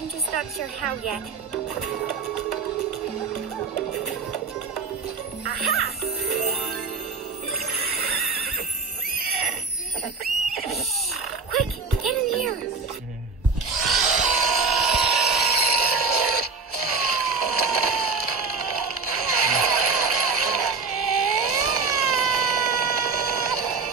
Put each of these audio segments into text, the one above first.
I'm just not sure how yet.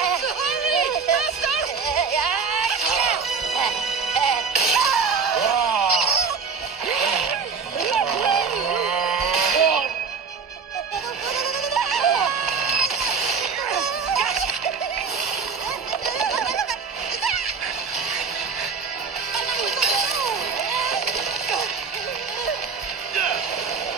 Hey!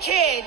kid.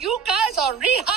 you guys are rehired.